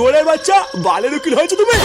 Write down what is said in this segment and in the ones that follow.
চোরের বাচ্চা বালের উকিল হয়েছে তুমি?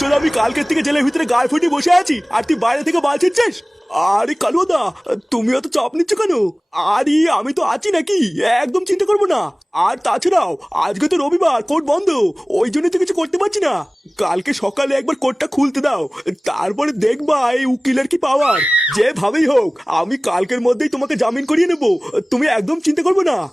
চলো আমি কালকের থেকে জেলের ভিতরে গায়ে ফুটি বসে আছি, আর তুই বাইরে থেকে বাল ছিটছিস? আরে কালুদা, তুমি অত চাপ নিচ্ছ কেন? আরে, আমি তো আছি নাকি? একদম চিন্তা করব না। আর তাছাড়াও, আজকে তো রবিবার, কোর্ট বন্ধ। ওই জন্য তো কিছু করতে পারছি না। কালকে সকালে একবার কোর্টটা খুলতে দাও। তারপরে দেখবা এই উকিলের কি পাওয়ার যেভাবেই হোক, আমি কালকের মধ্যেই তোমাকে জামিন করিয়ে নেব। তুমি একদম চিন্তা করব না।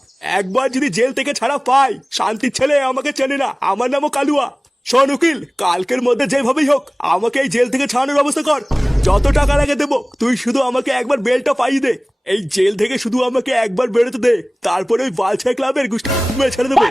একবার যদি জেল থেকে ছাড়া পাই, শান্তির ছেলে আমাকে চেনে না। আমার নামও কালুয়া। শোন উকিল, কালকের মধ্যে যেভাবেই হোক, আমাকে এই জেল থেকে ছাড়ানোর ব্যবস্থা কর। যত টাকা লাগে দেবো, তুই শুধু আমাকে একবার বেলটা পাইয়ে দে। এই জেল থেকে শুধু আমাকে একবার বেরোতে দে। তারপরে ওই বালছাই ক্লাবের গুষ্টি ছেড়ে দেবো।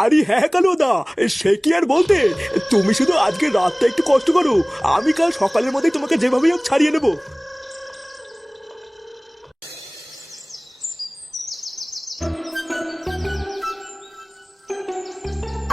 আরে হ্যাঁ কালো দা সে কি আর বলতে? তুমি শুধু আজকে রাতটা একটু কষ্ট করো। আমি কাল সকালের মধ্যেই তোমাকে যেভাবেই হোক ছাড়িয়ে নেব।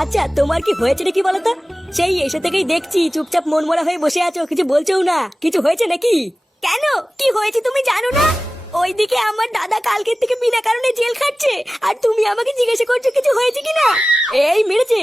আচ্ছা তোমার কি হয়েছে নাকি বলো তো? সেই এসে থেকেই দেখছি চুপচাপ মন মরা হয়ে বসে আছো কিছু বলছেও না। কিছু হয়েছে নাকি? কেন? কি হয়েছে তুমি জানো না? ওইদিকে আমার দাদা কালকের থেকে বিনা কারণে জেল খাচ্ছে আর তুমি আমাকে জিজ্ঞাসা করছ কিছু হয়েছে কিনা? এই মেরেছে।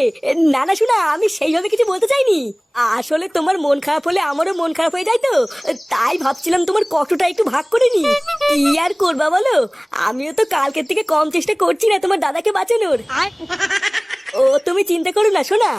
না না শোনা আমি সেইভাবে কিছু বলতে চাইনি। আসলে তোমার মন খারাপ হলে আমারও মন খারাপ হয়ে যায় তো। তাই ভাবছিলাম তোমার কষ্টটা একটু ভাগ করে নি কি আর করবা বলো? আমিও তো কালকের থেকে কম চেষ্টা করছি না তোমার দাদাকে বাঁচানোর। তুমি চিন্তা করো না শোনা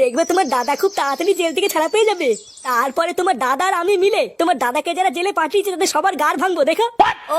দেখবে তোমার দাদা খুব তাড়াতাড়ি জেল থেকে ছাড়া পেয়ে যাবে। তারপরে তোমার দাদা আর আমি মিলে তোমার দাদাকে যারা জেলে পাঠিয়েছে তাদের সবার গার ভাঙবো দেখো।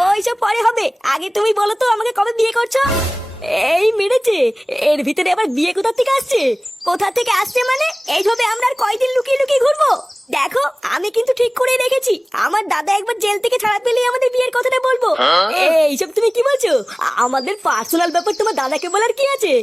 ওইসব পরে হবে। আগে তুমি বলো তো আমাকে কবে বিয়ে করছ? এই মেরেছে। এর ভিতরে আবার বিয়ে কোথা থেকে আসছে? কোথা থেকে আসছে মানে এইভাবে আমরা আর কয়দিন লুকিয়ে লুকিয়ে ঘুরবো দেখো আমি কিন্তু ঠিক করে রেখেছি আমার দাদা একবার জেল থেকে ছাড়া পেলেই আমাদের বিয়ের কথাটা বলব এইসব তুমি কি বলছো? আমাদের পার্সোনাল ব্যাপার তোমার দাদাকে বলার কি আছে?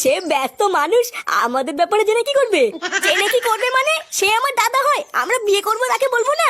সে ব্যস্ত মানুষ, আমাদের ব্যাপারে জেনে কি করবে? জেনে কি করবে মানে সে আমার দাদা হয়। আমরা বিয়ে করব তাকে বলব না?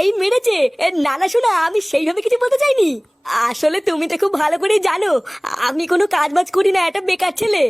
এই মেরেছে। না না, শোনা, আমি সেইভাবে কিছু বলতে চাইনি। আসলে তুমি তো খুব ভালো করে জানো, আমি কোনো কাজ বাজ করি না, একটা বেকার ছেলে।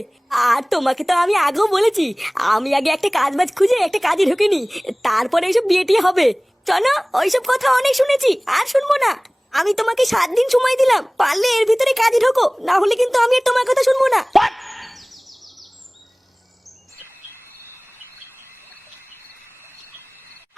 আর তোমাকে তো আমি আগেও বলেছি, আমি আগে একটা কাজ বাজ খুঁজে একটা কাজে ঢুকিনি। তারপরে এইসব বিয়েটি হবে। চলো, ওইসব কথা অনেক শুনেছি, আর শুনব না। আমি তোমাকে সাত দিন সময় দিলাম। পারলে এর ভিতরে কাজে ঢোকো না হলে কিন্তু আমি আর তোমার কথা শুনব না।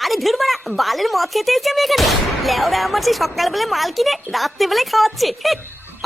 আরে ধুর মারা বালের মদ খেতে এসেছি আমি এখানে। লেওরা আমার সেই সকালবেলা মাল কিনে রাত্রেবেলায় খাওয়াচ্ছে।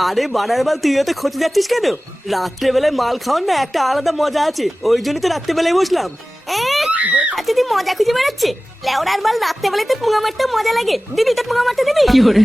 আরে বানার বাল তুই এত খোঁজে যাচ্ছিস কেন? রাত্রেবেলায় মাল খাওয়ার না একটা আলাদা মজা আছে ওই জন্যই তো রাত্রেবেলায় বসলাম। আর যদি মজা খুঁজে বেড়াচ্ছে। লেওড়ার মাল রাত্রেবেলায় তো পুঙা মারতে মজা লাগে। দিবি তো পুঙা মারতে দিবি?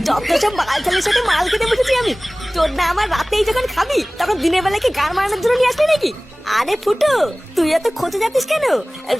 যত সব বাল ছেলের সাথে মাল খেতে বসেছি আমি তোর না আমার রাতেই যখন খাবি তখন দিনের বেলায় কি গান মারানোর জন্য নিয়ে আসবি নাকি? আরে ফুটো তুই এত খোঁজে যাচ্ছিস কেন?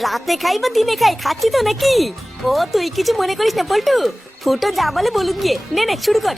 রাতে খাই বা দিনে খাই খাচ্ছি তো নাকি? ও তুই কিছু মনে করিস না পল্টু। ফুটো যা বলে বলুক গিয়ে। নে নে শুরু কর।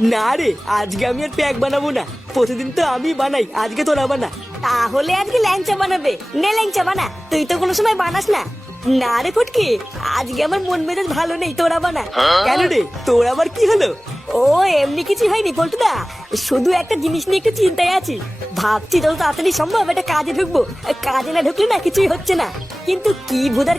না রে আজকে আমি আর প্যাক বানাবো না। প্রতিদিন তো আমি বানাই আজকে তোরা বানা। তাহলে আজকে ল্যাংচা বানাবে। নে ল্যাংচা বানা তুই তো কোনো সময় বানাস না। না রে ফুটকি আজকে আমার মন মেজাজ ভালো নেই তোরা বানা। কেন রে তোর আবার কি হলো? ও এমনি কিছু হয়নি পল্টুদা শুধু একটা জিনিস নিয়ে একটু চিন্তায় আছি। ভাবছি যত তাড়াতাড়ি সম্ভব একটা কাজে ঢুকবো। কাজে না ঢুকলে না কিছুই হচ্ছে না। কিন্তু কি ভুদার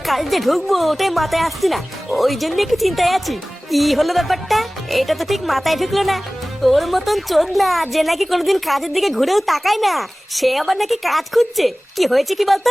কাজে যে ঢুকবো ওটাই মাথায় আসছে না। ওই জন্য একটু চিন্তায় আছি। কি হলো ব্যাপারটা? এটা তো ঠিক মাথায় ঢুকলো না। তোর মতন চোদ না যে নাকি কোনোদিন কাজের দিকে ঘুরেও তাকায় না সে আবার নাকি কাজ খুঁজছে। কি হয়েছে কি বলতো?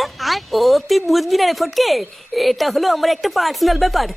ও তুই বুঝবি না রে ফটকে এটা হলো আমার একটা পার্সোনাল ব্যাপার।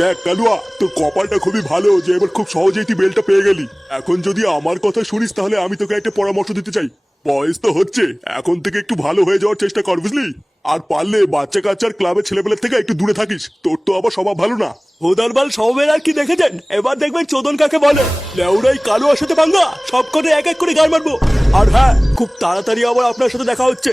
দেখ কালুয়া তোর কপালটা খুবই ভালো যে এবার খুব সহজেই তুই বেলটা পেয়ে গেলি। এখন যদি আমার কথা শুনিস তাহলে আমি তোকে একটা পরামর্শ দিতে চাই। বয়স তো হচ্ছে। এখন থেকে একটু ভালো হয়ে যাওয়ার চেষ্টা কর বুঝলি? আর পারলে বাচ্চা কাচ্চার ক্লাবের ছেলেপেলের থেকে একটু দূরে থাকিস। তোর তো আবার স্বভাব ভালো না। হোদারবাল সবের আর কি দেখেছেন? এবার দেখবেন চোদন কাকে বলে। লেউরাই কালুয়ার সাথে বাংলা। সব করে এক এক করে গান মারবো। আর হ্যাঁ খুব তাড়াতাড়ি আবার আপনার সাথে দেখা হচ্ছে।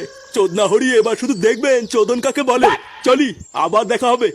চোদনা হরি এবার শুধু দেখবেন চোদন কাকে বলে। চলি আবার দেখা হবে।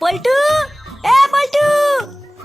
পল্টু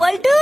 পল্টু।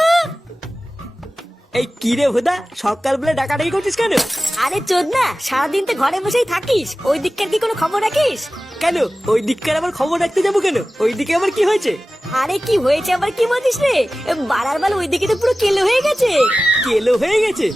এই কি রে হুদা সকালবেলা ডাকাডাকি করছিস কেন? আরে চোদ না সারাদিন তো ঘরে বসেই থাকিস। ওই দিককার কি কোনো খবর রাখিস? কেন? ওই দিককার আবার খবর রাখতে যাব কেন? ওই দিকে আবার কি হয়েছে? আরে কি হয়েছে আবার কি বলছিস রে? বাড়ার বাল ওইদিকে তো পুরো কেলো হয়ে গেছে। কেলো হয়ে গেছে?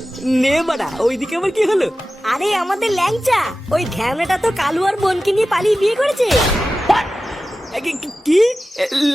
নে বাড়া ওই দিকে আবার কি হলো? আরে আমাদের ল্যাংচা ওই ঢ্যামনাটা তো কালু আর বোনকে নিয়ে পালিয়ে বিয়ে করেছে।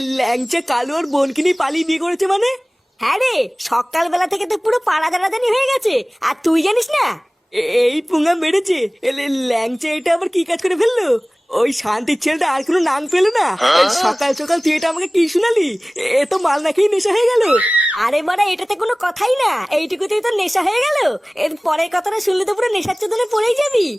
ল্যাংচা কালো আর বোনকে নিয়ে পালিয়ে বিয়ে করেছে মানে? হ্যাঁ রে সকালবেলা থেকে তো পুরো পাড়া জানাজানি হয়ে গেছে। আর তুই জানিস না? এই পুঙ্গা মেরেছে। ল্যাংচা এটা আবার কি কাজ করে ফেলল? ওই শান্তির ছেলেটা আর কোনো নাম পেল না। সকাল সকাল তুই এটা আমাকে কি শুনালি? এ- তো মাল না খেয়ে নেশা হয়ে গেল। আরে বাড়া এটাতে কোনো কথাই না। এইটুকুতেই তো নেশা হয়ে গেল। এর পরের কথাটা শুনলে তো পুরো নেশার চোদনে পড়েই যাবি।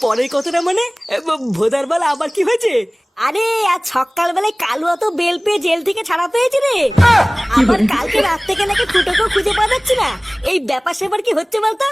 পরের কথাটা মানে? ভোদার বেলা আবার কি হয়েছে? আরে আজ সকালবেলায় কালুয়া তো বেল পেয়ে জেল থেকে ছাড়া পেয়েছে রে। আবার কালকে রাত থেকে নাকি ফুটোকেও খুঁজে পাওয়া যাচ্ছে না। এই ব্যাপার সেবার কি হচ্ছে বলতো?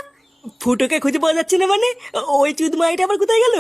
ফুটোকে খুঁজে পাওয়া যাচ্ছে না মানে? ওই চুদ মাইটা আবার কোথায় গেল?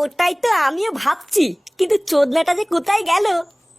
ওটাই তো আমিও ভাবছি কিন্তু চোদনাটা যে কোথায় গেল?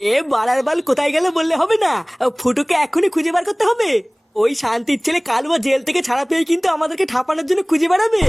এ বাড়ার বাল কোথায় গেল বললে হবে না। ফুটোকে এখনই খুঁজে বার করতে হবে। ওই শান্তির ছেলে কালুয়া জেল থেকে ছাড়া পেয়ে কিন্তু আমাদেরকে ঠাপানোর জন্য খুঁজে বেড়াবে।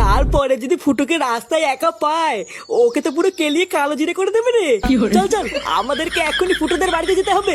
তারপরে যদি ফুটুকে রাস্তায় একা পায় ওকে তো পুরো কেলিয়ে কালো জিরে করে দেবে রে। চল চল আমাদেরকে এখনই ফুটুদের বাড়িতে যেতে হবে।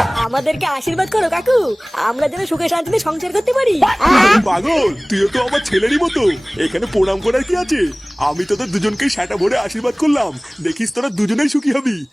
আমাদেরকে আশীর্বাদ করো কাকু। আমরা যেন সুখে শান্তিতে সংসার করতে পারি। পাগল তুইও তো আমার ছেলেরই মতো। এখানে প্রণাম করার কি আছে? আমি তোদের দুজনকেই সেটা ভরে আশীর্বাদ করলাম। দেখিস তোরা দুজনেই সুখী হবি।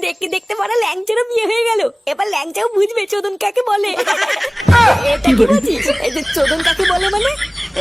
দেখতে দেখতে পরে ল্যাংচারও বিয়ে হয়ে গেল। এবার ল্যাংচাও বুঝবে চোদন কাকে বলে। এটা কি বলছিস? এই যে চোদন কাকে বলে মানে?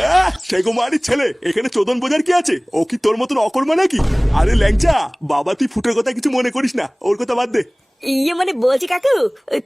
আহ, সে ছেলে। এখানে চোদন বোঝার কি আছে? ও কি তোর মতন অকর্মা নাকি? আরে ল্যাংচা বাবা তুই ফুটের কথা কিছু মনে করিস না। ওর কথা বাদ দে। ইয়ে মানে বলছি কাকু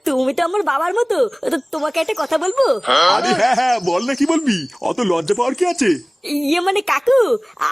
তুমি তো আমার বাবার মতো তো তোমাকে একটা কথা বলব? আরে হ্যাঁ হ্যাঁ বল না কি বলবি? অত লজ্জা পাওয়ার কি আছে? ইয়ে মানে কাকু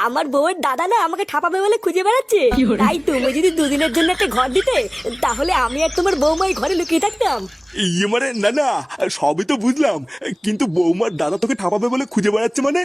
আমার বউয়ের দাদা না আমাকে ঠাপাবে বলে খুঁজে বেড়াচ্ছে। তাই তুমি যদি দুদিনের জন্য একটা ঘর দিতে তাহলে আমি আর তোমার বৌমাই ঘরে লুকিয়ে থাকতাম। ইয়ে মানে না না সবই তো বুঝলাম। কিন্তু বৌমার দাদা তোকে ঠাপাবে বলে খুঁজে বেড়াচ্ছে মানে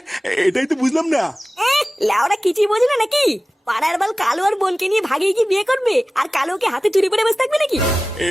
এটাই তো বুঝলাম না। এ, লেওরা কিছুই বোঝে না নাকি? পাড়ার বাল কালো আর বোনকে নিয়ে ভাগিয়ে কি বিয়ে করবে? আর কালোকে হাতে চুরি করে বসে থাকবে নাকি?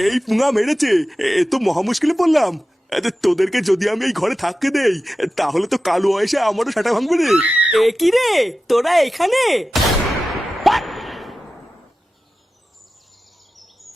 এই পুঙা মেরেছে। এ তো মহা মুশকিলে পড়লাম। তোদেরকে যদি আমি এই ঘরে থাকতে দেই তাহলে তো কালো এসে আমারও সেটা ভাঙবে রে। এ কি রে? তোরা এখানে?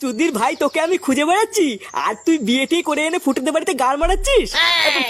তুদির ভাই তোকে আমি খুঁজে বেড়াচ্ছি। আর তুই বিয়েটি করে এনে ফুটেতে বাড়িতে গাল মারাচ্ছিস?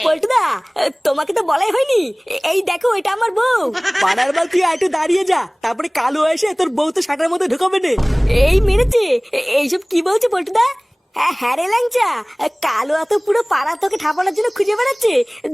পল্টুদা! তোমাকে তো বলাই হয়নি। এই দেখো এটা আমার বউ। পাড়ার বাল তুই একটু দাঁড়িয়ে যা। তারপরে কালো এসে তোর বউ তো শাটার মধ্যে ঢুকাবে নে। এই মেরেছে! এইসব কি বলছে পল্টুদা? হ্যাঁ হ্যাঁ রে ল্যাংচা। কালো এত পুরো পাড়া তোকে ঠাপানোর জন্য খুঁজে বেড়াচ্ছে।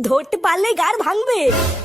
ধরতে পারলে গার ভাঙবে।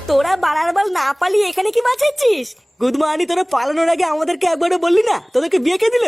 তোরা বাড়ার বাল না পালিয়ে এখানে কি বাঁচাচ্ছিস? গুদমানি তোরা পালানোর আগে আমাদেরকে একবারও বললি না? তোদেরকে বিয়ে কে দিল?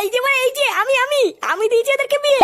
এই যে মানে এই যে আমি আমি আমি দিয়েছি ওদেরকে বিয়ে।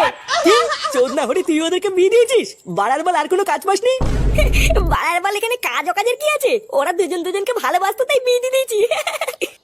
চোদ না হরি তুই ওদেরকে বিয়ে দিয়েছিস? বাড়ার বাল আর কোনো কাজ পাসনি? বাড়ার বাল এখানে কাজ কাজের কি আছে? ওরা দুজন দুজনকে ভালোবাসতো তাই বিয়ে দিয়ে দিয়েছি।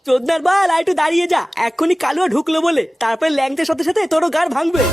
চোদনার বাল আর একটু দাঁড়িয়ে যা। এক্ষুনি কালুয়া ঢুকলো বলে। তারপরে ল্যাংটার সাথে সাথে তোরও গার ভাঙবে।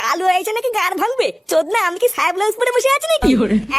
কালো এসে নাকি গার ভাঙবে? চোদ না আমি কি সাহেব ব্লাউজ পরে বসে আছি নাকি?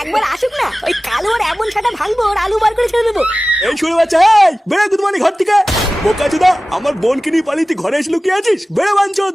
একবার আসুক না ওই কালো আর এমন ছাটা ভাঙবো ওর আলু বার করে ছেড়ে দেবো। এই শুনে বাচ্চা এই বেড়া গুদমানি ঘর থেকে। বোকা চোদা আমার বোনকে নিয়ে পালিয়ে তুই ঘরে এসে লুকিয়ে আছিস? বেড়া বাঞ্চদ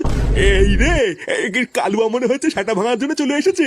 এই রে এই কালুয়া মনে হচ্ছে সেটা ভাঙার জন্য চলে এসেছে?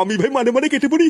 আমি ভাই মানে মানে কেটে পড়ি।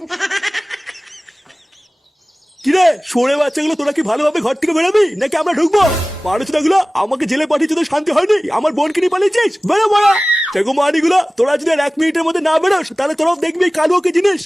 কিরে সরে বাচ্চাগুলো তোরা কি ভালোভাবে ঘর থেকে বেরোবি? নাকি আমরা ঢুকবো? মানুষগুলো আমাকে জেলে পাঠিয়েছে তো শান্তি হয়নি? আমার বোনকে নিয়ে পালিয়েছিস? বেরো বড়া। সেগো মানিগুলো তোরা যদি আর এক মিনিটের মধ্যে না বেরোস তাহলে তোরাও দেখবি এই কালুয়াকে জিনিস।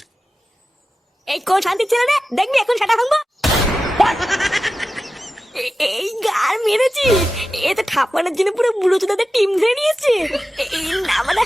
এই কোন শান্তি ছিল রে? দেখবি এখন সেটা ভাঙবো? এই গার মেরেছি। এ তো ঠাপানোর জন্য পুরো বুড়ো চোদাদের টিম ধরে নিয়েছে। এই না মানে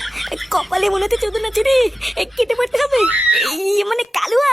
কপালে মনে হচ্ছে চোদন আছে রে এ, কেটে পড়তে হবে। এই মানে কালুয়া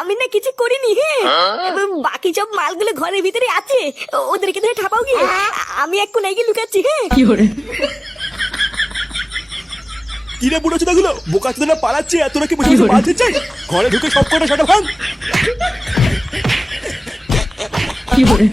আমি না কিছু করিনি হ্যাঁ? বাকি সব মালগুলো ঘরের ভিতরে আছে। ওদেরকে ধরে ঠাপাও গিয়ে। আমি এক কোনায় গিয়ে লুকাচ্ছি হ্যাঁ কিরে বুড়ো চোদাগুলো বোকা চোদারা পালাচ্ছে, এত নাকি বসে বসে বাঁচতে চাই ঘরে ঢুকে সব কটা সেটা ভাঙ। কি hore